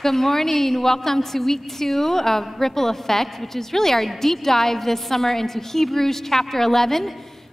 Good morning. Welcome to week two of Ripple Effect, which is really our deep dive this summer into Hebrews chapter 11,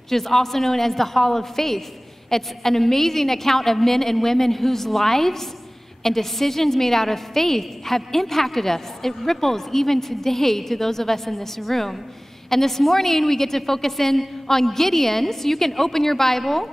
which is also known as the Hall of Faith. It's an amazing account of men and women whose lives and decisions made out of faith have impacted us. It ripples even today to those of us in this room. And this morning, we get to focus in on Gideon. So you can open your Bible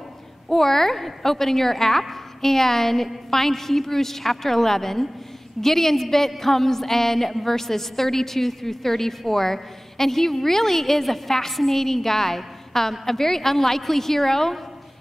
or open in your app and find Hebrews chapter 11. Gideon's bit comes in verses 32 through 34. And he really is a fascinating guy, um, a very unlikely hero,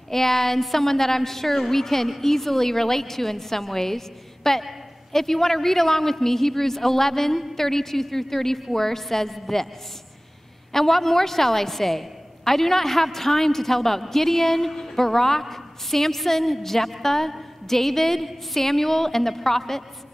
and someone that I'm sure we can easily relate to in some ways. But if you want to read along with me, Hebrews 11 32 through 34 says this. And what more shall I say? I do not have time to tell about Gideon, Barak, Samson, Jephthah, David, Samuel, and the prophets,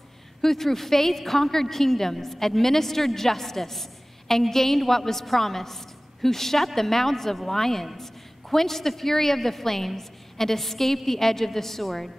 who through faith conquered kingdoms, administered justice, and gained what was promised, who shut the mouths of lions, quenched the fury of the flames, and escaped the edge of the sword,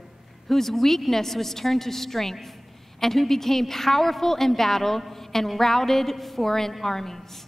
whose weakness was turned to strength, and who became powerful in battle and routed foreign armies.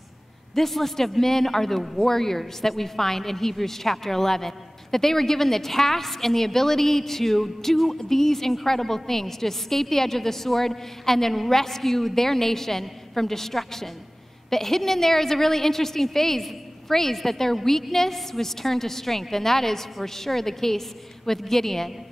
This list of men are the warriors that we find in Hebrews chapter 11. That they were given the task and the ability to do these incredible things, to escape the edge of the sword and then rescue their nation from destruction. But hidden in there is a really interesting phase, phrase that their weakness was turned to strength, and that is for sure the case with Gideon.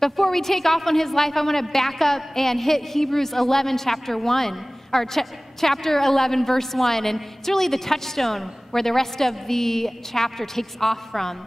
Before we take off on his life, I want to back up and hit Hebrews 11, chapter 1 or ch- chapter 11, verse 1. And it's really the touchstone where the rest of the chapter takes off from.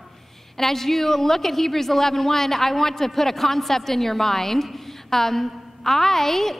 And as you look at Hebrews 11:1, 1, I want to put a concept in your mind. Um, I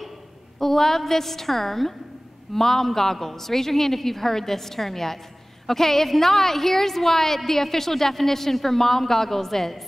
love this term, mom goggles. Raise your hand if you've heard this term yet. Okay, if not, here's what the official definition for mom goggles is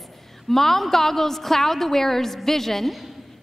Mom goggles cloud the wearer's vision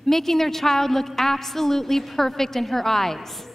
making their child look absolutely perfect in her eyes.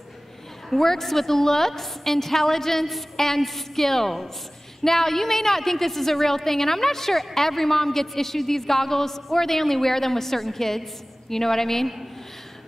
Works with looks, intelligence, and skills. Now, you may not think this is a real thing, and I'm not sure every mom gets issued these goggles or they only wear them with certain kids. You know what I mean?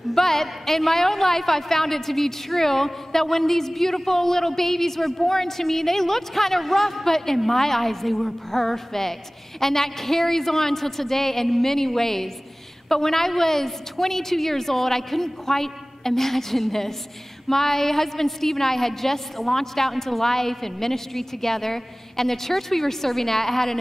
But in my own life, I found it to be true that when these beautiful little babies were born to me, they looked kind of rough, but in my eyes, they were perfect. And that carries on till today in many ways. But when I was 22 years old, I couldn't quite imagine this. My husband Steve and I had just launched out into life and ministry together, and the church we were serving at had an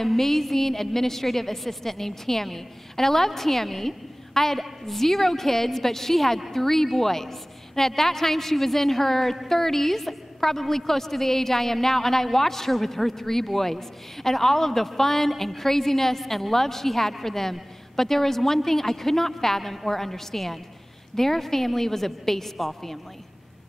amazing administrative assistant named Tammy. And I love Tammy. I had zero kids, but she had three boys. And at that time, she was in her 30s, probably close to the age I am now, and I watched her with her three boys and all of the fun and craziness and love she had for them. But there was one thing I could not fathom or understand. Their family was a baseball family.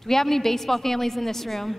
We have any baseball families in this room?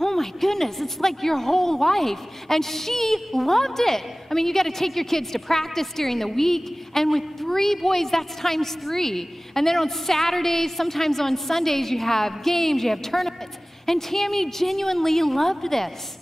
Oh my goodness, it's like your whole life. And she loved it. I mean, you got to take your kids to practice during the week. And with three boys, that's times three. And then on Saturdays, sometimes on Sundays, you have games, you have tournaments. And Tammy genuinely loved this.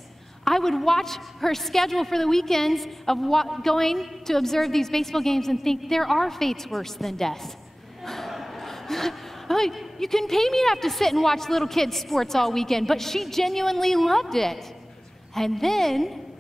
I would watch her schedule for the weekends of what, going to observe these baseball games and think there are fates worse than death. like, you can pay me enough to sit and watch little kids' sports all weekend, but she genuinely loved it. And then,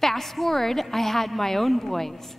fast forward, I had my own boys.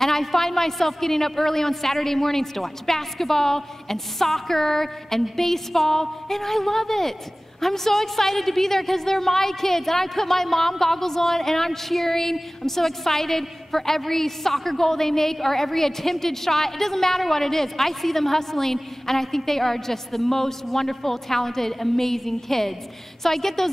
And I find myself getting up early on Saturday mornings to watch basketball and soccer and baseball, and I love it. I'm so excited to be there because they're my kids. And I put my mom goggles on and I'm cheering. I'm so excited for every soccer goal they make or every attempted shot. It doesn't matter what it is. I see them hustling and I think they are just the most wonderful, talented, amazing kids. So I get those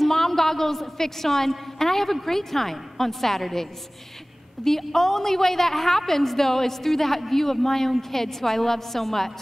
mom goggles fixed on and I have a great time on Saturdays. The only way that happens, though, is through that view of my own kids who I love so much.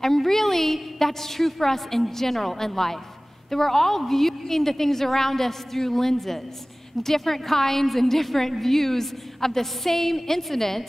And really, that's true for us in general in life that we're all viewing the things around us through lenses, different kinds and different views of the same incident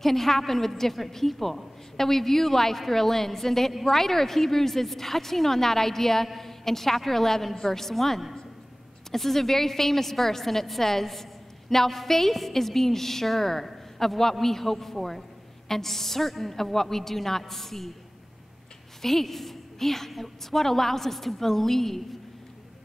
can happen with different people. That we view life through a lens. And the writer of Hebrews is touching on that idea in chapter 11, verse 1. This is a very famous verse, and it says, Now faith is being sure of what we hope for and certain of what we do not see. faith, man, it's what allows us to believe.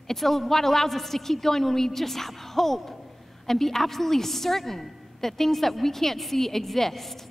It's what allows us to keep going when we just have hope and be absolutely certain that things that we can't see exist.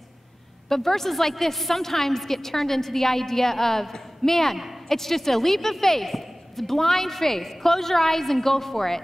But verses like this sometimes get turned into the idea of, man, it's just a leap of faith. It's blind faith. Close your eyes and go for it.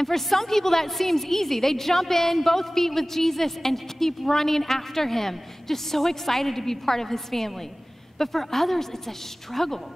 And for some people, that seems easy. They jump in, both feet with Jesus, and keep running after him, just so excited to be part of his family. But for others, it's a struggle.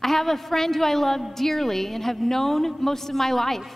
I have a friend who I love dearly and have known most of my life.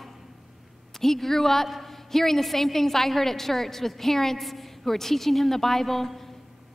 He grew up hearing the same things I heard at church with parents who were teaching him the Bible,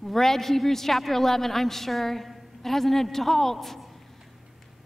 read Hebrews chapter 11, I'm sure, but as an adult,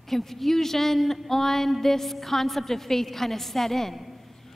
confusion on this concept of faith kind of set in.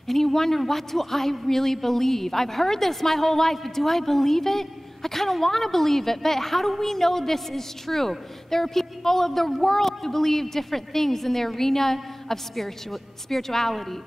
And he wondered, what do I really believe? I've heard this my whole life, but do I believe it? I kind of want to believe it, but how do we know this is true? There are people all over the world who believe different things in the arena of spiritual, spirituality.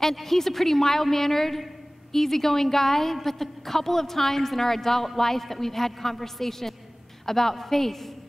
And he's a pretty mild mannered, easygoing guy, but the couple of times in our adult life that we've had conversations about faith,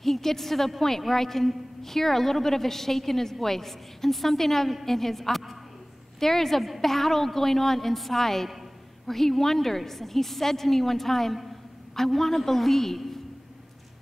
he gets to the point where I can hear a little bit of a shake in his voice and something in his eyes. There is a battle going on inside where he wonders. And he said to me one time, I want to believe,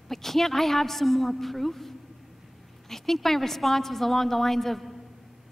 but can't I have some more proof? And I think my response was along the lines of,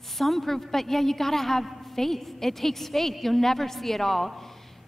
some proof, but yeah, you got to have faith. It takes faith. You'll never see it all.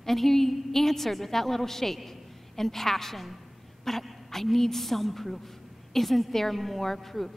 And he answered with that little shake and passion, but I, need some proof. Isn't there more proof?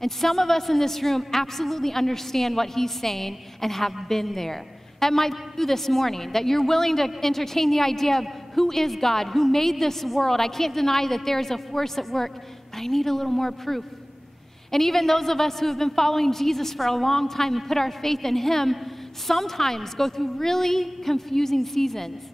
And some of us in this room absolutely understand what he's saying and have been there. That might be this morning, that you're willing to entertain the idea of who is God, who made this world. I can't deny that there is a force at work, but I need a little more proof. And even those of us who have been following Jesus for a long time and put our faith in Him sometimes go through really confusing seasons.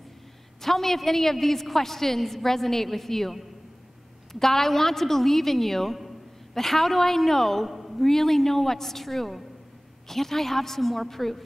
Tell me if any of these questions resonate with you. God, I want to believe in you, but how do I know, really know what's true? Can't I have some more proof?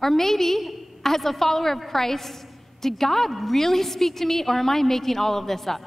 Or maybe, as a follower of Christ, did God really speak to me, or am I making all of this up?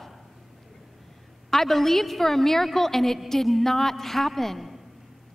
I believed for a miracle and it did not happen.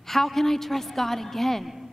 How can I trust God again?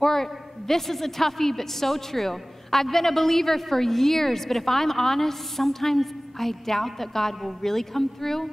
Or, this is a toughie, but so true. I've been a believer for years, but if I'm honest, sometimes I doubt that God will really come through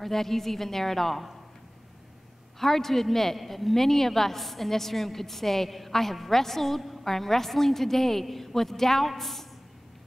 or that He's even there at all. Hard to admit, but many of us in this room could say, I have wrestled or I'm wrestling today with doubts,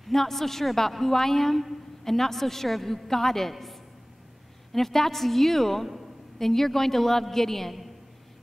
not so sure about who I am, and not so sure of who God is. And if that's you, then you're going to love Gideon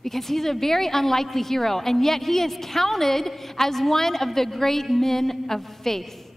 because he's a very unlikely hero, and yet he is counted as one of the great men of faith.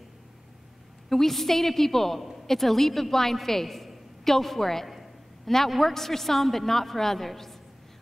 And we say to people, it's a leap of blind faith. Go for it. And that works for some, but not for others.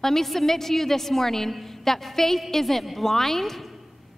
Let me submit to you this morning that faith isn't blind,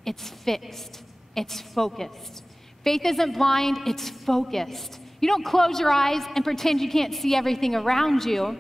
it's fixed, it's focused. Faith isn't blind, it's focused. You don't close your eyes and pretend you can't see everything around you.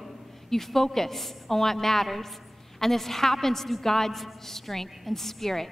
You focus on what matters. And this happens through God's strength and spirit.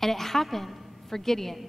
And it happened for Gideon.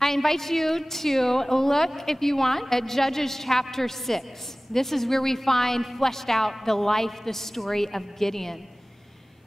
I invite you to look, if you want, at Judges chapter 6. This is where we find fleshed out the life, the story of Gideon.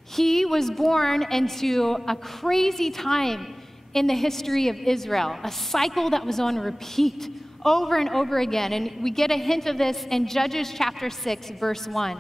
He was born into a crazy time in the history of Israel, a cycle that was on repeat over and over again. And we get a hint of this in Judges chapter 6, verse 1.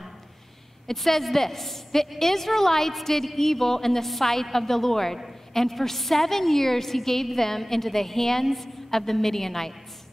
It says this The Israelites did evil in the sight of the Lord, and for seven years he gave them into the hands of the Midianites.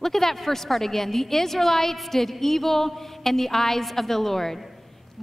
Look at that first part again. The Israelites did evil in the eyes of the Lord.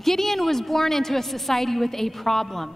Gideon was born into a society with a problem.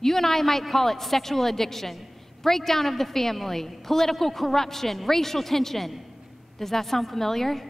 You and I might call it sexual addiction breakdown of the family, political corruption, racial tension. Does that sound familiar?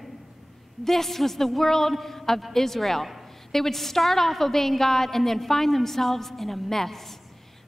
This was the world of Israel. They would start off obeying God and then find themselves in a mess.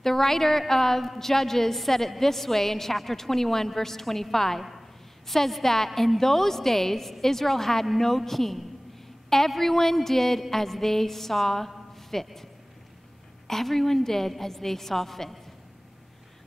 The writer of Judges said it this way in chapter 21, verse 25. Says that in those days, Israel had no king. Everyone did as they saw fit. Everyone did as they saw fit.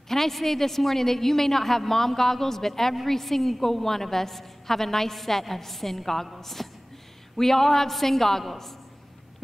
Can I say this morning that you may not have mom goggles, but every single one of us have a nice set of sin goggles. We all have sin goggles.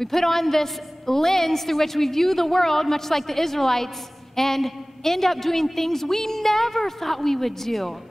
We put on this lens through which we view the world, much like the Israelites, and end up doing things we never thought we would do.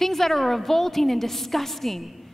Things that are revolting and disgusting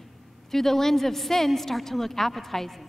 through the lens of sin start to look appetizing.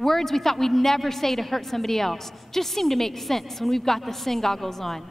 Words we thought we'd never say to hurt somebody else just seem to make sense when we've got the sin goggles on.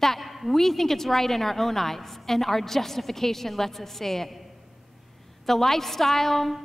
That we think it's right in our own eyes, and our justification lets us say it. The lifestyle,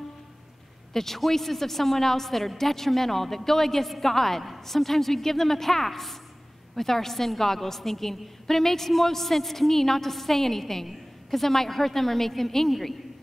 the choices of someone else that are detrimental, that go against God, sometimes we give them a pass with our sin goggles, thinking, but it makes most sense to me not to say anything because it might hurt them or make them angry.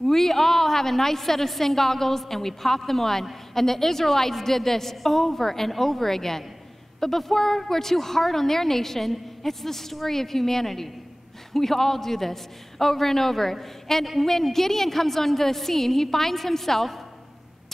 We all have a nice set of sin goggles and we pop them on. And the Israelites did this over and over again. But before we're too hard on their nation, it's the story of humanity. We all do this over and over. And when Gideon comes onto the scene, he finds himself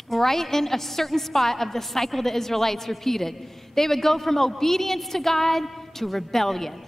right in a certain spot of the cycle the Israelites repeated. They would go from obedience to God to rebellion,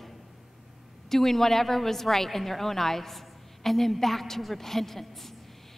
doing whatever was right in their own eyes and then back to repentance.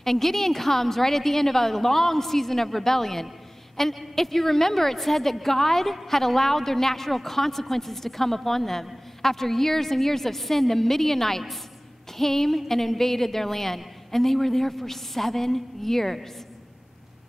And Gideon comes right at the end of a long season of rebellion. And if you remember, it said that God had allowed their natural consequences to come upon them. After years and years of sin, the Midianites came and invaded their land, and they were there for seven years.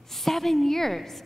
Seven years.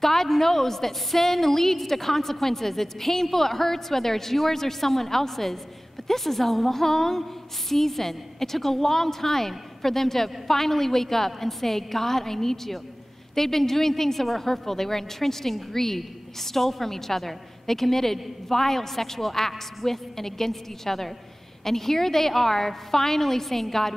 God knows that sin leads to consequences. It's painful, it hurts, whether it's yours or someone else's. But this is a long season. It took a long time for them to finally wake up and say, God, I need you. They'd been doing things that were hurtful. They were entrenched in greed. They stole from each other. They committed vile sexual acts with and against each other. And here they are finally saying, God,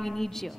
we need you.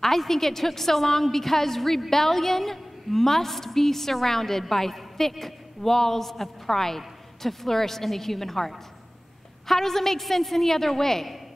I think it took so long because rebellion must be surrounded by thick walls of pride to flourish in the human heart. How does it make sense any other way?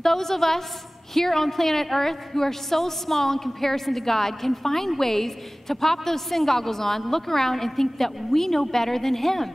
Those of us here on planet Earth who are so small in comparison to God can find ways to pop those sin goggles on, look around, and think that we know better than Him.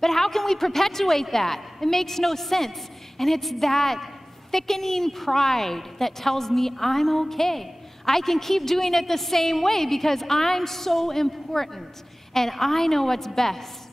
But how can we perpetuate that? It makes no sense. And it's that thickening pride that tells me I'm okay. I can keep doing it the same way because I'm so important and I know what's best.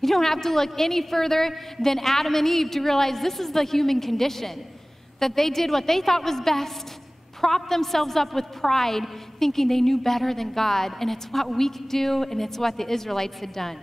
You don't have to look any further than Adam and Eve to realize this is the human condition. That they did what they thought was best, propped themselves up with pride, thinking they knew better than God. And it's what we do, and it's what the Israelites had done.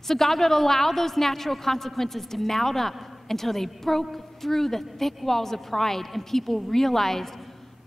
So God would allow those natural consequences to mount up until they broke through the thick walls of pride, and people realized,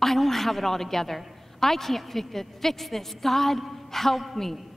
I don't have it all together. I can't fix this. God, help me.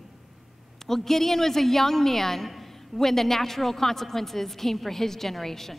Well, Gideon was a young man when the natural consequences came for his generation.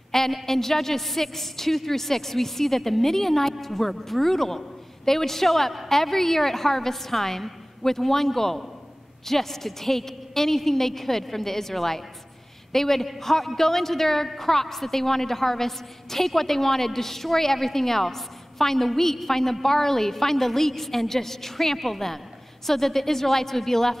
And in Judges 6, 2 through 6, we see that the Midianites were brutal. They would show up every year at harvest time with one goal just to take anything they could from the Israelites. They would go into their crops that they wanted to harvest, take what they wanted, destroy everything else, find the wheat, find the barley, find the leeks, and just trample them so that the Israelites would be left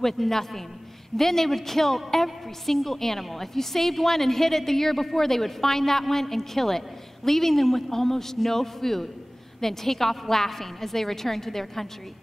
with nothing. Then they would kill every single animal. If you saved one and hid it the year before, they would find that one and kill it, leaving them with almost no food, then take off laughing as they returned to their country.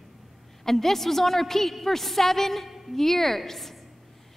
And this was on repeat for seven years.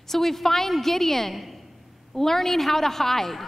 So we find Gideon learning how to hide,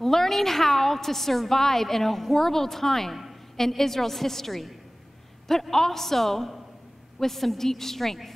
learning how to survive in a horrible time in Israel's history, but also with some deep strength.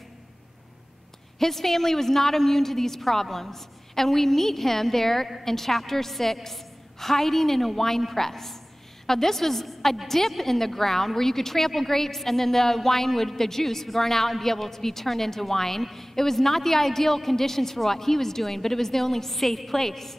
His family was not immune to these problems, and we meet him there in chapter 6, hiding in a wine press. Now, this was a dip in the ground where you could trample grapes and then the wine would, the juice would run out and be able to be turned into wine. It was not the ideal conditions for what he was doing, but it was the only safe place.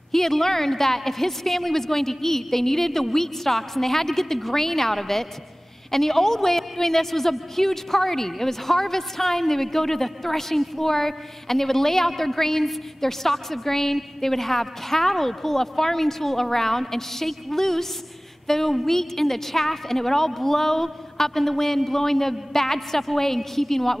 He had learned that if his family was going to eat, they needed the wheat stalks and they had to get the grain out of it and the old way of doing this was a huge party. It was harvest time. They would go to the threshing floor and they would lay out their grains, their stalks of grain. They would have cattle pull a farming tool around and shake loose the wheat and the chaff, and it would all blow up in the wind, blowing the bad stuff away and keeping what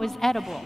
was edible.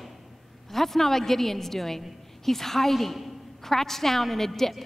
But that's not what Gideon's doing. He's hiding, crouched down in a dip.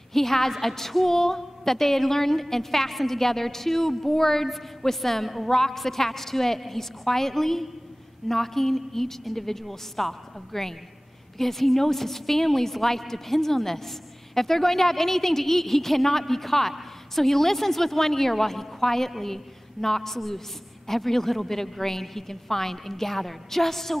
He has a tool that they had learned and fastened together, two boards with some rocks attached to it. He's quietly knocking each individual stalk of grain because he knows his family's life depends on this. If they're going to have anything to eat, he cannot be caught. So he listens with one ear while he quietly knocks loose every little bit of grain he can find and gather, just so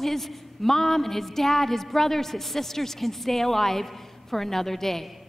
his mom and his dad, his brothers, his sisters can stay alive for another day.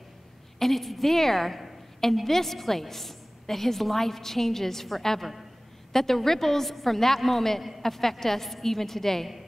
And it's there, in this place, that his life changes forever. That the ripples from that moment affect us even today.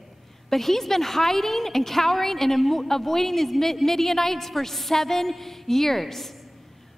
But he's been hiding and cowering and avoiding these Midianites for seven years.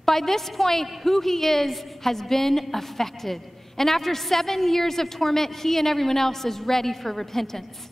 By this point, who he is has been affected. And after seven years of torment, he and everyone else is ready for repentance.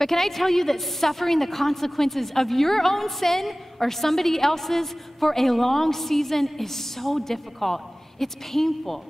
But can I tell you that suffering the consequences of your own sin or somebody else's for a long season is so difficult? It's painful.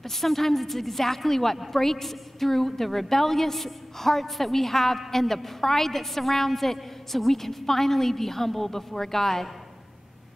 But sometimes it's exactly what breaks through the rebellious hearts that we have and the pride that surrounds it so we can finally be humble before God.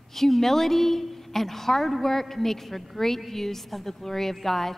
Humility and hard work make for great views of the glory of God.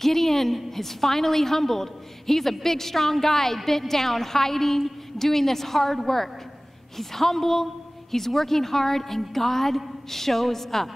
Gideon is finally humbled. He's a big, strong guy, bent down, hiding, doing this hard work. He's humble, he's working hard, and God shows up.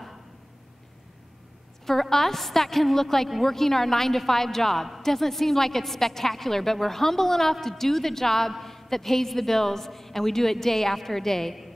For us, that can look like working our nine to five job. Doesn't seem like it's spectacular, but we're humble enough to do the job that pays the bills, and we do it day after day.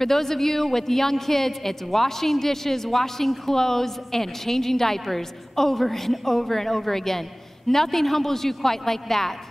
For those of you with young kids, it's washing dishes, washing clothes, and changing diapers over and over and over again. Nothing humbles you quite like that.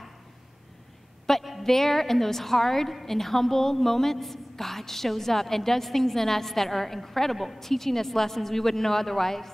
But there, in those hard and humble moments, God shows up and does things in us that are incredible, teaching us lessons we wouldn't know otherwise.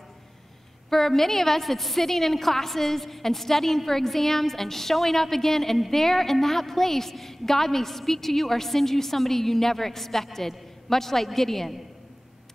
For many of us, it's sitting in classes and studying for exams and showing up again, and there in that place, God may speak to you or send you somebody you never expected, much like Gideon.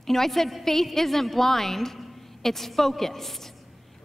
You know, I said faith isn't blind, it's focused.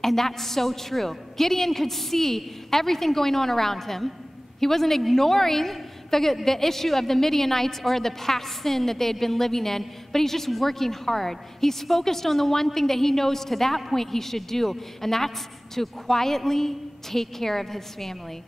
And that's so true. Gideon could see everything going on around him. He wasn't ignoring the, the issue of the Midianites or the past sin that they had been living in, but he's just working hard. He's focused on the one thing that he knows to that point he should do, and that's to quietly take care of his family.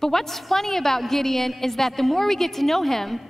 But what's funny about Gideon is that the more we get to know him,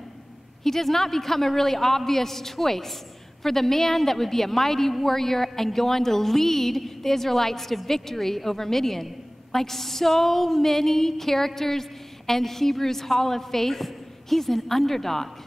he does not become a really obvious choice for the man that would be a mighty warrior and go on to lead the Israelites to victory over Midian. Like so many characters and Hebrews Hall of Faith, he's an underdog,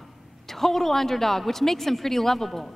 total underdog, which makes him pretty lovable.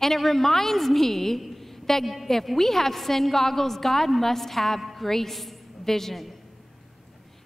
And it reminds me that if we have sin goggles, God must have grace vision.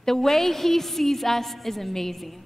The way he sees us is amazing.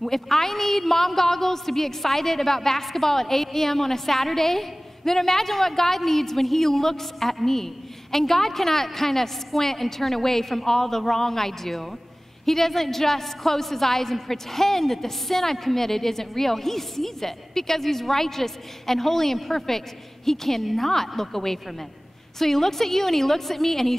If I need mom goggles to be excited about basketball at 8 a.m. on a Saturday, then imagine what God needs when he looks at me. And God cannot kind of squint and turn away from all the wrong I do. He doesn't just close his eyes and pretend that the sin I've committed isn't real. He sees it because he's righteous and holy and perfect. He cannot look away from it. So he looks at you and he looks at me and he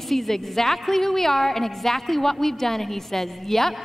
sees exactly who we are and exactly what we've done. And he says, Yep,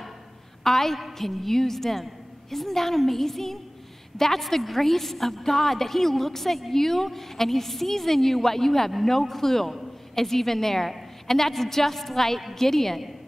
I can use them. Isn't that amazing? That's the grace of God that He looks at you and He sees in you what you have no clue is even there. And that's just like Gideon.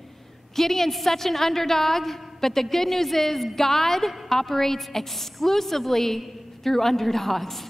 Gideon's such an underdog, but the good news is God operates exclusively through underdogs.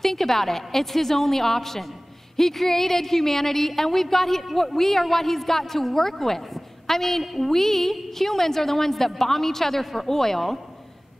Think about it, it's his only option. He created humanity, and we've got, we are what he's got to work with. I mean, we humans are the ones that bomb each other for oil,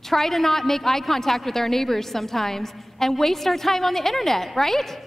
try to not make eye contact with our neighbors sometimes, and waste our time on the internet, right?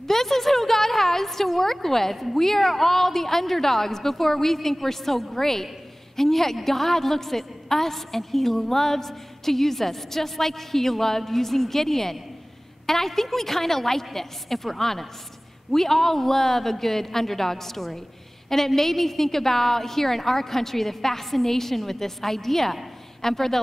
This is who God has to work with. We are all the underdogs before we think we're so great. And yet, God looks at us and He loves to use us, just like He loved using Gideon. And I think we kind of like this, if we're honest. We all love a good underdog story. And it made me think about here in our country the fascination with this idea. And for the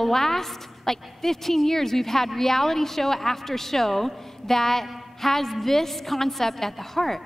last like 15 years, we've had reality show after show that has this concept at the heart.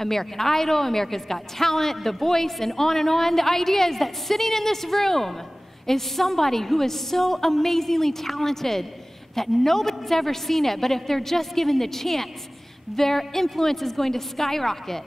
American Idol, America's Got Talent, The Voice, and on and on. The idea is that sitting in this room, is somebody who is so amazingly talented that nobody's ever seen it, but if they're just given the chance, their influence is going to skyrocket.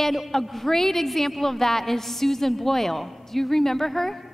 And a great example of that is Susan Boyle. Do you remember her?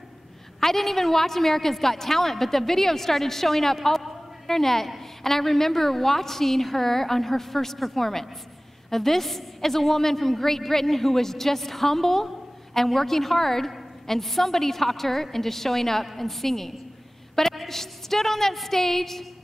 I didn't even watch America's Got Talent, but the video started showing up all over the internet, and I remember watching her on her first performance. Now, this is a woman from Great Britain who was just humble and working hard, and somebody talked her into showing up and singing. But I stood on that stage,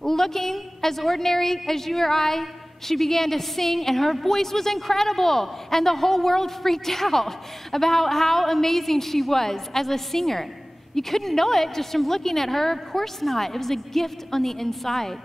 looking as ordinary as you or I, she began to sing, and her voice was incredible. And the whole world freaked out about how amazing she was as a singer. You couldn't know it just from looking at her. Of course not. It was a gift on the inside.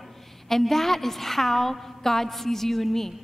And that is how God sees you and me.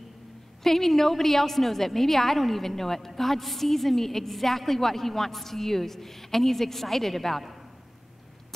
Maybe nobody else knows it. Maybe I don't even know it. God sees in me exactly what He wants to use, and He's excited about it.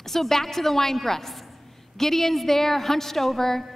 So back to the wine press. Gideon's there, hunched over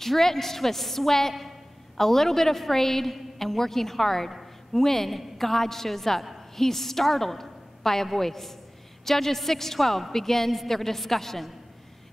drenched with sweat, a little bit afraid, and working hard when God shows up. He's startled by a voice. Judges 6:12 begins their discussion.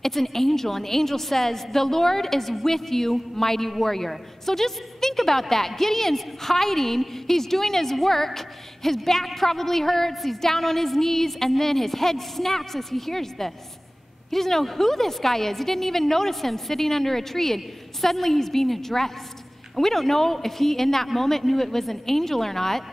It's an angel, and the angel says, The Lord is with you, mighty warrior. So just think about that. Gideon's hiding, he's doing his work, his back probably hurts, he's down on his knees, and then his head snaps as he hears this. He doesn't know who this guy is. He didn't even notice him sitting under a tree, and suddenly he's being addressed. And we don't know if he, in that moment, knew it was an angel or not,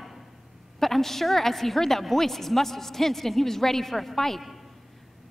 but I'm sure as he heard that voice, his muscles tensed and he was ready for a fight.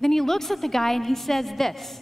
Then he looks at the guy and he says this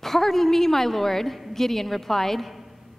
Pardon me, my lord, Gideon replied,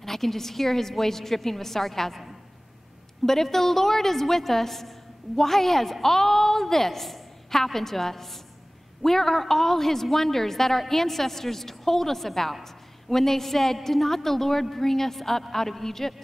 and I can just hear his voice dripping with sarcasm. But if the Lord is with us, why has all this happened to us? Where are all his wonders that our ancestors told us about when they said, Did not the Lord bring us up out of Egypt?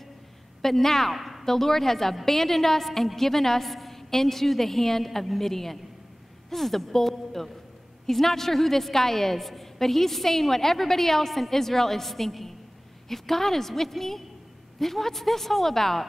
But now the Lord has abandoned us and given us into the hand of Midian. This is a bold move. He's not sure who this guy is, but he's saying what everybody else in Israel is thinking. If God is with me, then what's this all about?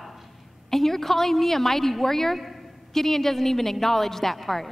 And you're calling me a mighty warrior? Gideon doesn't even acknowledge that part.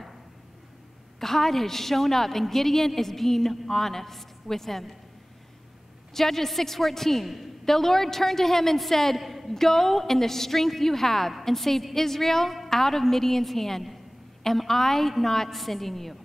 God has shown up and Gideon is being honest with him. Judges 6:14. The Lord turned to him and said, "Go in the strength you have and save Israel out of Midian's hand. Am I not sending you?"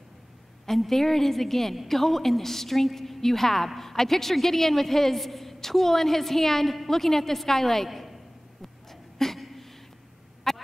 And there it is again. Go in the strength you have. I picture Gideon with his tool in his hand, looking at this guy like,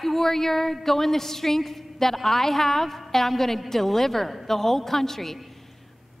warrior, go in the strength that I have, and I'm going to deliver the whole country.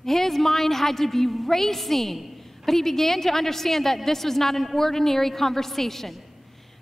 His mind had to be racing, but he began to understand that this was not an ordinary conversation.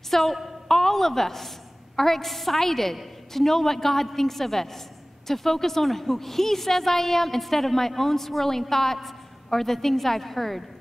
So, all of us are excited to know what God thinks of us, to focus on who He says I am instead of my own swirling thoughts or the things I've heard.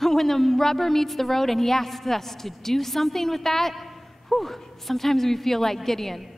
But when the rubber meets the road and He asks us to do something with that, whew, sometimes we feel like Gideon.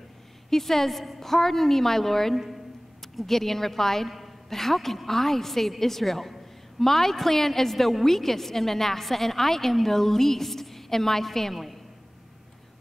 He says, Pardon me, my Lord. Gideon replied, But how can I save Israel? My clan is the weakest in Manasseh, and I am the least in my family.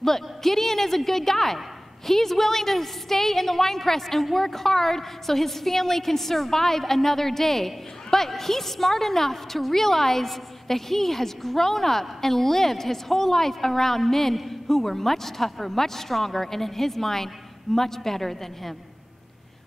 Look, Gideon is a good guy. He's willing to stay in the winepress and work hard so his family can survive another day. But he's smart enough to realize that he has grown up and lived his whole life around men who were much tougher, much stronger, and in his mind, much better than him.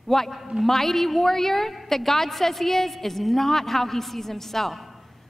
What mighty warrior that God says he is, is not how he sees himself.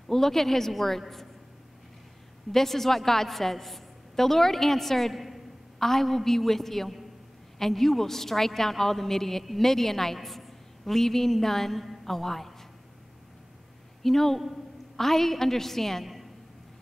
Look at his words. This is what God says The Lord answered, I will be with you, and you will strike down all the Midianites, leaving none alive. You know, I understand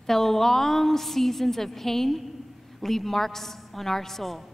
the long seasons of pain leave marks on our soul.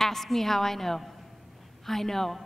Ask me how I know. I know.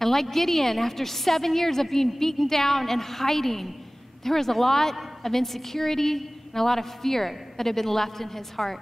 And like Gideon, after seven years of being beaten down and hiding, there was a lot of insecurity and a lot of fear that had been left in his heart.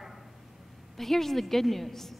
But here's the good news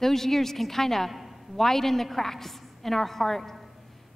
those years can kind of widen the cracks in our heart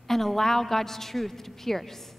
and allow God's truth to pierce.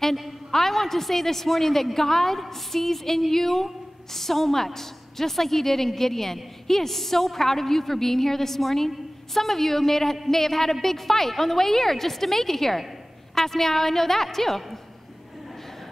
And I want to say this morning that God sees in you so much just like he did in Gideon. He is so proud of you for being here this morning. Some of you may have, had a big fight on the way here just to make it here. Ask me how I know that, too.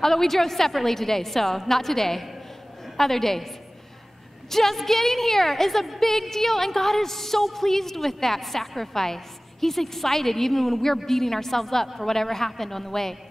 Although we drove separately today, so not today, other days. Just getting here is a big deal, and God is so pleased with that sacrifice. He's excited even when we're beating ourselves up for whatever happened on the way.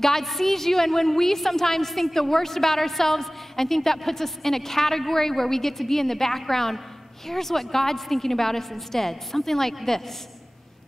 God sees you, and when we sometimes think the worst about ourselves and think that puts us in a category where we get to be in the background, Here's what God's thinking about us instead something like this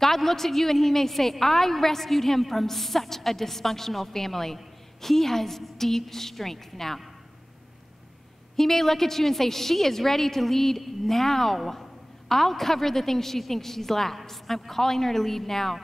God looks at you and he may say, I rescued him from such a dysfunctional family. He has deep strength now. He may look at you and say, She is ready to lead now. I'll cover the things she thinks she lacks. I'm calling her to lead now.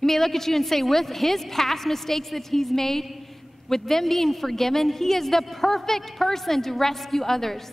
He may look at you and say, with his past mistakes that he's made, with them being forgiven, he is the perfect person to rescue others.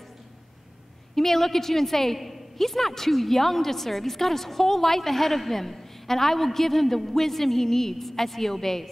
He may look at you and say, He's not too young to serve. He's got his whole life ahead of him, and I will give him the wisdom he needs as he obeys.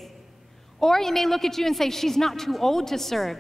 Or he may look at you and say, She's not too old to serve.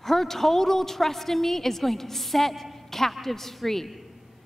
Her total trust in me is going to set captives free.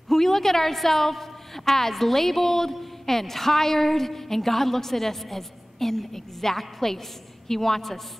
We look at ourselves as labeled and tired, and God looks at us as in the exact place He wants us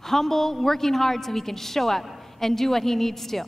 humble, working hard so He can show up and do what He needs to.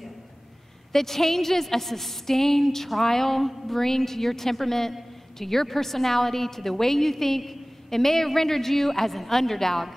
The changes a sustained trial bring to your temperament, to your personality, to the way you think, it may have rendered you as an underdog,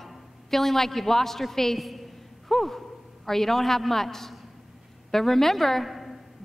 feeling like you've lost your faith, whew, or you don't have much. But remember,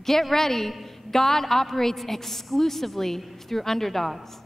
get ready. God operates exclusively through underdogs.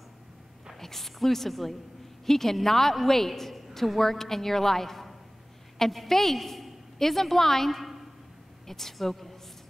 Exclusively. He cannot wait to work in your life. And faith isn't blind, it's focused.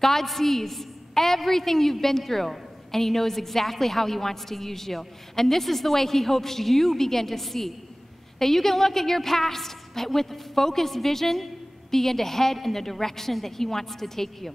God sees everything you've been through, and He knows exactly how He wants to use you. And this is the way He hopes you begin to see that you can look at your past, but with focused vision, begin to head in the direction that He wants to take you.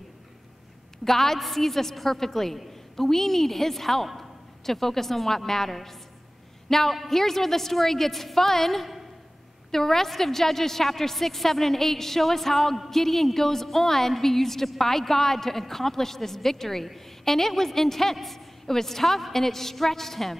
God sees us perfectly, but we need His help to focus on what matters. Now, here's where the story gets fun the rest of Judges chapter 6, 7, and 8 show us how Gideon goes on to be used by God to accomplish this victory. And it was intense, it was tough, and it stretched him.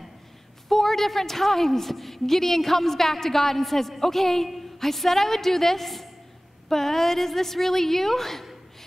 Four different times, Gideon comes back to God and says, Okay, I said I would do this, but is this really you?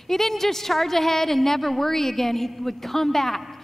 He didn't just charge ahead and never worry again. He would come back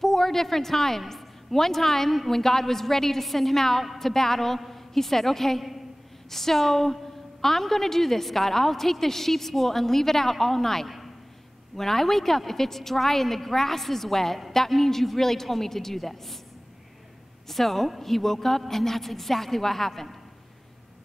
four different times. One time, when God was ready to send him out to battle, he said, Okay, so I'm going to do this, God. I'll take this sheep's wool and leave it out all night. When I wake up, if it's dry and the grass is wet, that means you've really told me to do this. So he woke up, and that's exactly what happened.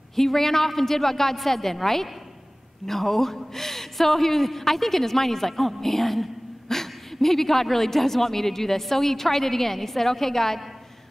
He ran off and did what God said then, right? No. So he, I think in his mind, he's like, oh man, maybe God really does want me to do this. So he tried it again. He said, okay, God,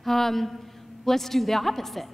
um, let's do the opposite.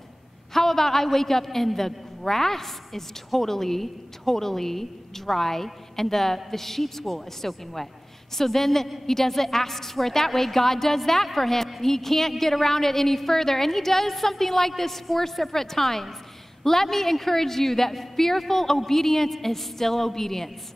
How about I wake up and the grass is totally, totally dry and the, the sheep's wool is soaking wet? So then the, he does it, asks for it that way. God does that for him. He can't get around it any further. And he does something like this four separate times. Let me encourage you that fearful obedience is still obedience.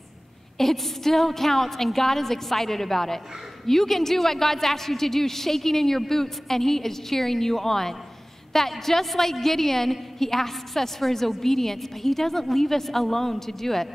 It still counts, and God is excited about it. You can do what God's asked you to do, shaking in your boots, and He is cheering you on. That just like Gideon, he asks us for his obedience, but he doesn't leave us alone to do it.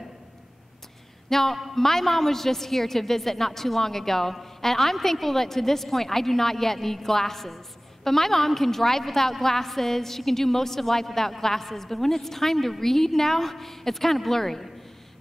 Now, my mom was just here to visit not too long ago, and I'm thankful that to this point I do not yet need glasses. But my mom can drive without glasses, she can do most of life without glasses, but when it's time to read now, it's kind of blurry.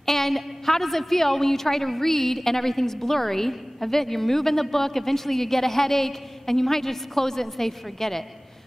And how does it feel when you try to read and everything's blurry? You're moving the book, eventually you get a headache, and you might just close it and say, forget it.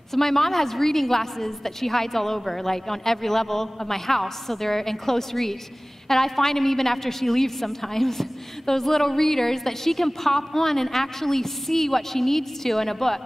So my mom has reading glasses that she hides all over, like on every level of my house, so they're in close reach. And I find them even after she leaves sometimes, those little readers that she can pop on and actually see what she needs to in a book.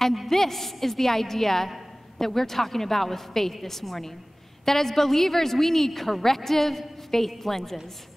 And this is the idea that we're talking about with faith this morning. That as believers, we need corrective faith lenses.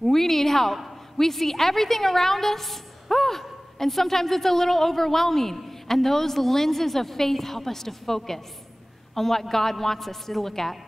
We need help. We see everything around us, oh, and sometimes it's a little overwhelming. And those lenses of faith help us to focus on what God wants us to look at.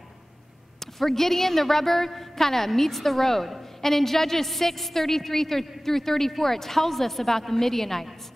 For Gideon, the rubber kind of meets the road. And in Judges 6 33 through 34, it tells us about the Midianites.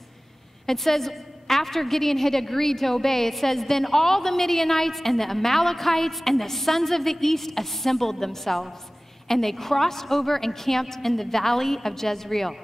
It says, after Gideon had agreed to obey, it says, Then all the Midianites and the Amalekites and the sons of the east assembled themselves, and they crossed over and camped in the valley of Jezreel.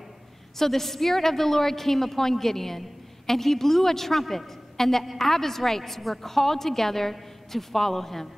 So the Spirit of the Lord came upon Gideon, and he blew a trumpet, and the Abiezrites were called together to follow him.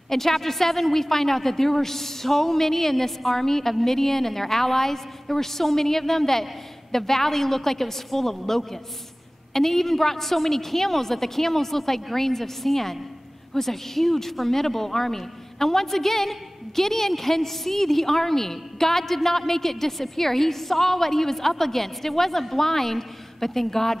In chapter 7, we find out that there were so many in this army of Midian and their allies. There were so many of them that the valley looked like it was full of locusts. And they even brought so many camels that the camels looked like grains of sand. It was a huge, formidable army. And once again, Gideon can see the army. God did not make it disappear. He saw what he was up against. It wasn't blind, but then God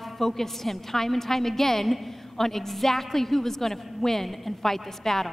focused him time and time again on exactly who was going to win and fight this battle.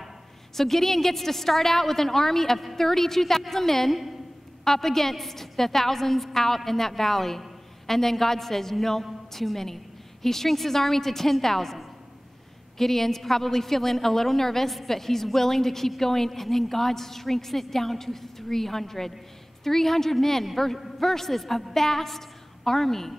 So Gideon gets to start out with an army of 32,000 men up against the thousands out in that valley. And then God says, No, too many. He shrinks his army to 10,000. Gideon's probably feeling a little nervous, but he's willing to keep going. And then God shrinks it down to 300. 300 men versus a vast army.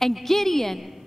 And Gideon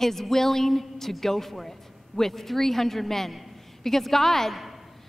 is willing to go for it with 300 men because God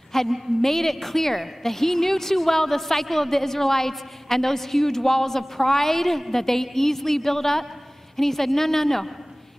had made it clear that he knew too well the cycle of the Israelites and those huge walls of pride that they easily build up. And he said, No, no, no.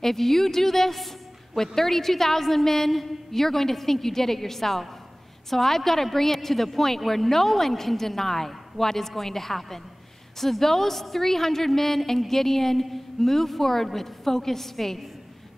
If you do this with 32,000 men, you're going to think you did it yourself. So I've got to bring it to the point where no one can deny what is going to happen. So those 300 men and Gideon move forward with focused faith.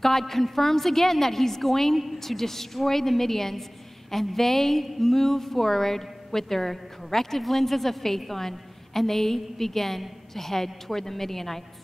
God confirms again that he's going to destroy the Midians and they move forward with their corrective lenses of faith on, and they begin to head toward the Midianites.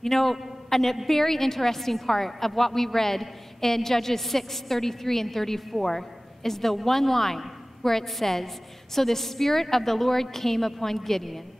You know, a very interesting part of what we read in Judges 6 33 and 34 is the one line where it says, So the Spirit of the Lord came upon Gideon.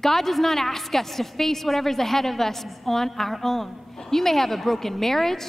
God does not ask us to face whatever's ahead of us on our own. You may have a broken marriage,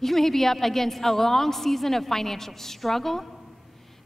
you may be up against a long season of financial struggle.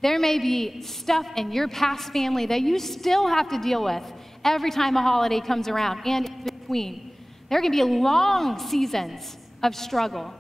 There may be stuff in your past family that you still have to deal with every time a holiday comes around and between. There are going to be long seasons of struggle.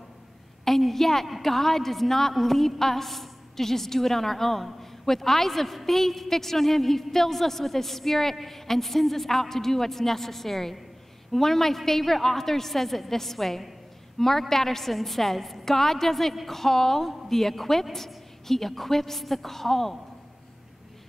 And yet, God does not leave us to just do it on our own. With eyes of faith fixed on Him, He fills us with His Spirit and sends us out to do what's necessary. One of my favorite authors says it this way Mark Batterson says, God doesn't call the equipped, He equips the called.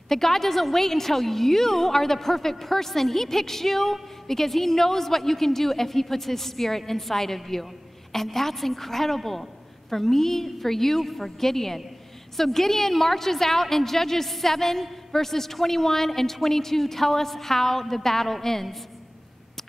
That God doesn't wait until you are the perfect person. He picks you because He knows what you can do if He puts His Spirit inside of you. And that's incredible for me, for you, for Gideon. So Gideon marches out, and Judges 7, verses 21 and 22 tell us how the battle ends.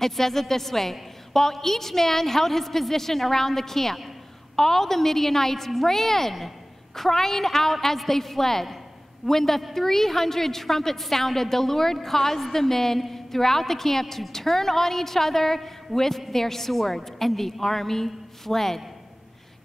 It says it this way while each man held his position around the camp, all the Midianites ran, crying out as they fled. When the 300 trumpets sounded, the Lord caused the men throughout the camp to turn on each other with their swords, and the army fled.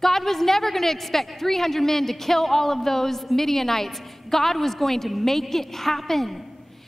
God was never going to expect 300 men to kill all of those Midianites. God was going to make it happen.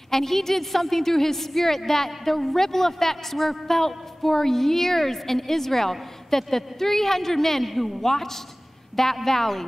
And he did something through his spirit that the ripple effects were felt for years in Israel. That the 300 men who watched that valley,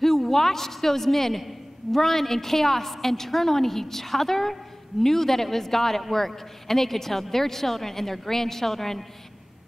who watched those men run in chaos and turn on each other, knew that it was God at work. And they could tell their children and their grandchildren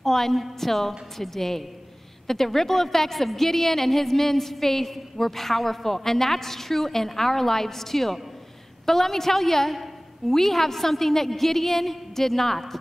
on till today. That the ripple effects of Gideon and his men's faith were powerful. And that's true in our lives too. But let me tell you, we have something that Gideon did not.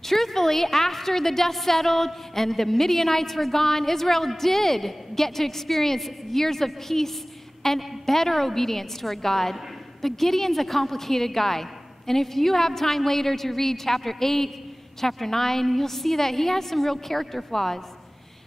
Truthfully, after the dust settled and the Midianites were gone, Israel did get to experience years of peace and better obedience toward God. But Gideon's a complicated guy. And if you have time later to read chapter 8, chapter 9, you'll see that he has some real character flaws.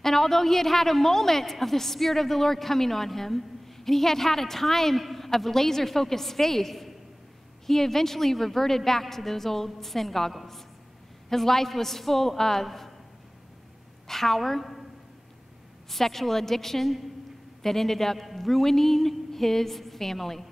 And although he had had a moment of the Spirit of the Lord coming on him, and he had had a time of laser focused faith, he eventually reverted back to those old sin goggles. His life was full of power, sexual addiction that ended up ruining his family.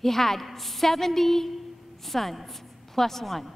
He had 70 sons plus one.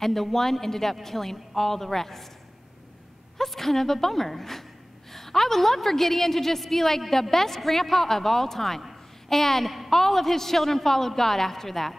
and the one ended up killing all the rest. That's kind of a bummer. I would love for Gideon to just be like the best grandpa of all time. And all of his children followed God after that.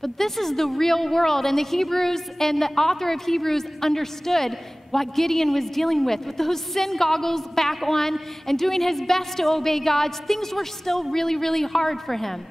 But this is the real world, and the Hebrews and the author of Hebrews understood what Gideon was dealing with. With those sin goggles back on and doing his best to obey God, things were still really, really hard for him.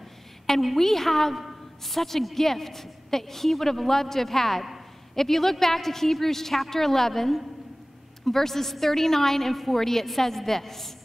And we have such a gift that he would have loved to have had. If you look back to Hebrews chapter 11, verses 39 and 40, it says this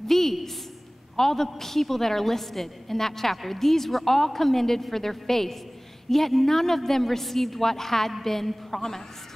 These, all the people that are listed in that chapter, these were all commended for their faith, yet none of them received what had been promised.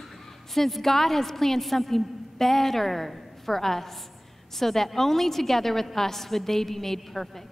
Since God has planned something better for us, so that only together with us would they be made perfect.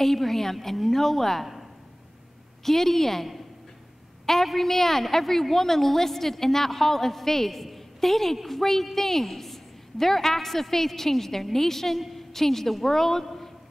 Abraham and Noah, Gideon, every man, every woman listed in that hall of faith, they did great things. Their acts of faith changed their nation, changed the world.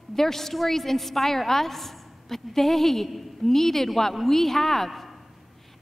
Their stories inspire us, but they needed what we have.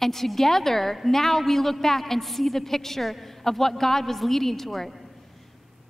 And together, now we look back and see the picture of what God was leading toward.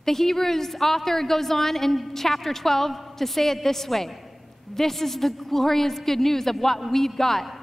The Hebrews author goes on in chapter 12 to say it this way This is the glorious good news of what we've got.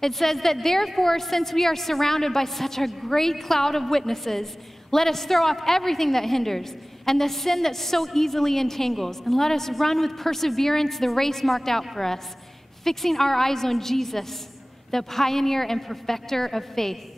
It says that, therefore, since we are surrounded by such a great cloud of witnesses, let us throw off everything that hinders and the sin that so easily entangles, and let us run with perseverance the race marked out for us, fixing our eyes on Jesus, the pioneer and perfecter of faith.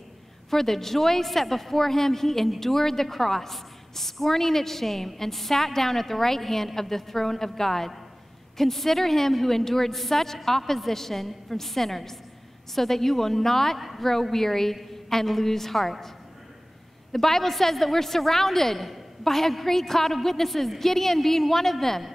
For the joy set before him, he endured the cross, scorning its shame, and sat down at the right hand of the throne of God. Consider him who endured such opposition from sinners so that you will not grow weary and lose heart. The Bible says that we're surrounded by a great cloud of witnesses, Gideon being one of them.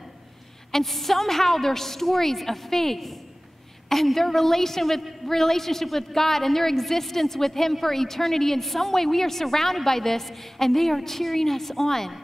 And somehow their stories of faith and their relation with, relationship with God and their existence with Him for eternity, in some way we are surrounded by this and they are cheering us on.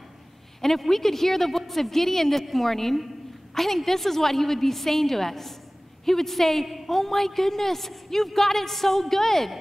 And if we could hear the voice of Gideon this morning, I think this is what he would be saying to us. He would say, Oh my goodness, you've got it so good.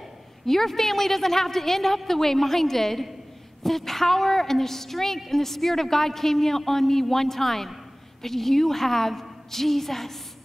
Your family doesn't have to end up the way mine did. The power and the strength and the Spirit of God came on me one time, but you have Jesus.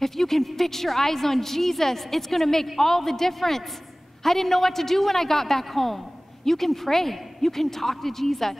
If you can fix your eyes on Jesus, it's going to make all the difference. I didn't know what to do when I got back home. You can pray, you can talk to Jesus.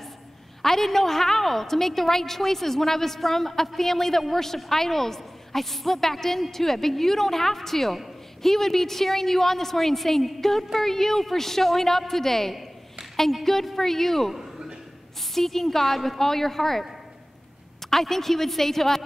I didn't know how to make the right choices when I was from a family that worshiped idols I slipped back into it, but you don't have to. He would be cheering you on this morning saying, Good for you for showing up today, and good for you seeking God with all your heart. I think he would say to us,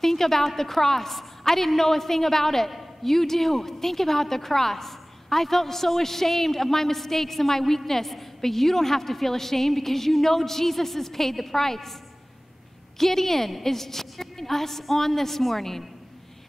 Think about the cross. I didn't know a thing about it. You do. Think about the cross. I felt so ashamed of my mistakes and my weakness, but you don't have to feel ashamed because you know Jesus has paid the price. Gideon is cheering us on this morning.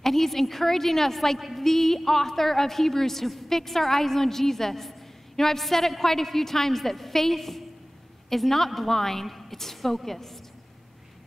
And he's encouraging us, like the author of Hebrews, to fix our eyes on Jesus. You know, I've said it quite a few times that faith is not blind, it's focused.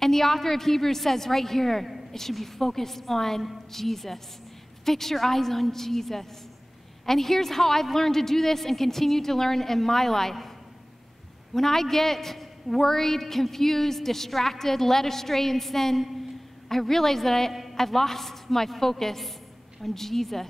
And the author of Hebrews says right here, it should be focused on Jesus. Fix your eyes on Jesus. And here's how I've learned to do this and continue to learn in my life. When I get worried, confused, distracted, led astray in sin, I realize that I, I've lost my focus on Jesus.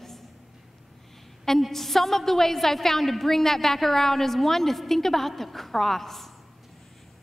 And some of the ways I've found to bring that back around is one, to think about the cross.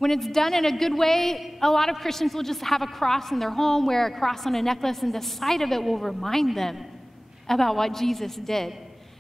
When it's done in a good way, a lot of Christians will just have a cross in their home, wear a cross on a necklace, and the sight of it will remind them about what Jesus did.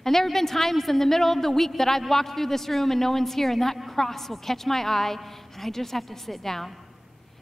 And there have been times in the middle of the week that I've walked through this room and no one's here, and that cross will catch my eye, and I just have to sit down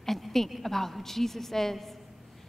and think about who Jesus is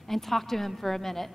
and talk to him for a minute.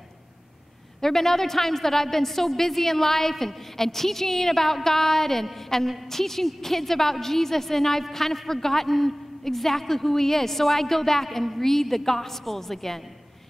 There have been other times that I've been so busy in life and, and teaching about God and, and teaching kids about Jesus, and I've kind of forgotten exactly who he is. So I go back and read the Gospels again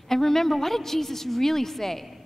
and remember what did Jesus really say?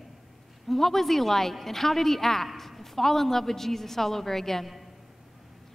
And what was he like? And how did he act? And fall in love with Jesus all over again.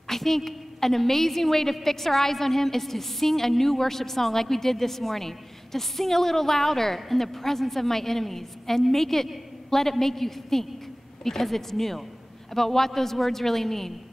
I think an amazing way to fix our eyes on Him is to sing a new worship song like we did this morning, to sing a little louder in the presence of my enemies and make it, let it make you think because it's new. about what those words really mean,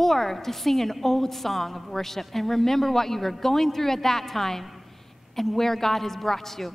or to sing an old song of worship and remember what you were going through at that time and where God has brought you.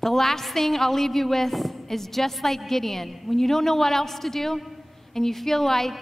The last thing I'll leave you with is just like Gideon. When you don't know what else to do and you feel like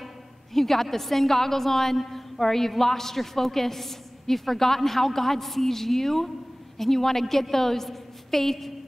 you've got the sin goggles on or you've lost your focus, you've forgotten how God sees you, and you want to get those faith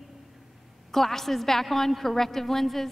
glasses back on, corrective lenses,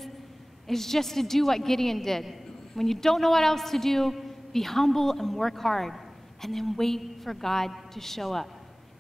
is just to do what Gideon did. When you don't know what else to do, be humble and work hard, and then wait for God to show up.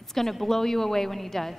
It's going to blow you away when He does.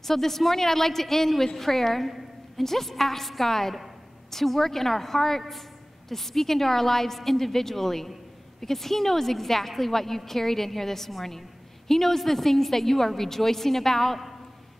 So this morning, I'd like to end with prayer and just ask God to work in our hearts, to speak into our lives individually, because He knows exactly what you've carried in here this morning. He knows the things that you are rejoicing about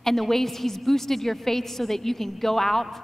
and the ways He's boosted your faith so that you can go out,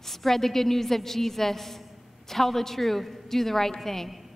spread the good news of Jesus, tell the truth, do the right thing.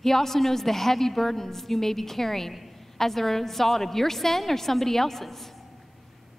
He also knows the heavy burdens you may be carrying as the result of your sin or somebody else's.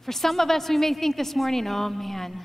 For some of us, we may think this morning, oh man,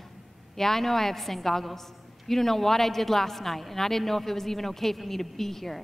yeah, I know I have sin goggles. You don't know what I did last night, and I didn't know if it was even okay for me to be here.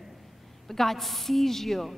But God sees you.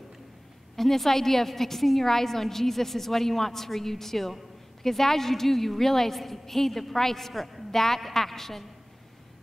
And this idea of fixing your eyes on Jesus is what He wants for you too. Because as you do, you realize that He paid the price for that action,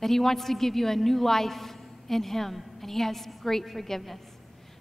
that He wants to give you a new life in Him, and He has great forgiveness.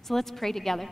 So let's pray together.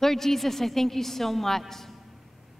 Lord Jesus, I thank you so much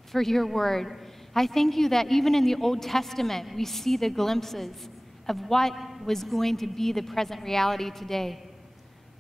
for your word. I thank you that even in the Old Testament, we see the glimpses of what was going to be the present reality today.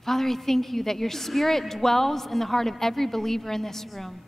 Father, I thank you that your spirit dwells in the heart of every believer in this room.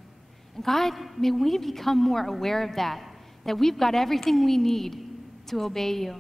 And God, may we become more aware of that, that we've got everything we need to obey you.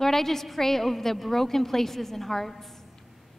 Lord, I just pray over the broken places and hearts,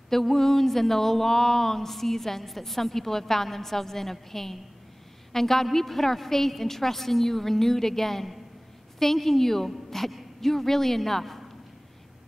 the wounds and the long seasons that some people have found themselves in of pain. And God, we put our faith and trust in you renewed again, thanking you that you're really enough.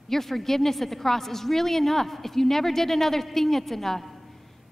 Your forgiveness at the cross is really enough. If you never did another thing, it's enough.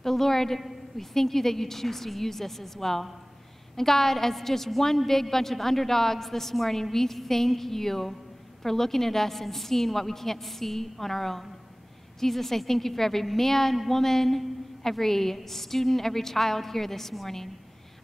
But Lord, we thank you that you choose to use us as well. And God, as just one big bunch of underdogs this morning, we thank you for looking at us and seeing what we can't see on our own. Jesus, I thank you for every man, woman, every student, every child here this morning.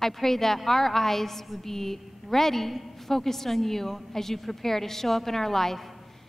I pray that our eyes would be ready, focused on you as you prepare to show up in our life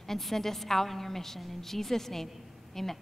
and send us out on your mission. In Jesus' name, amen.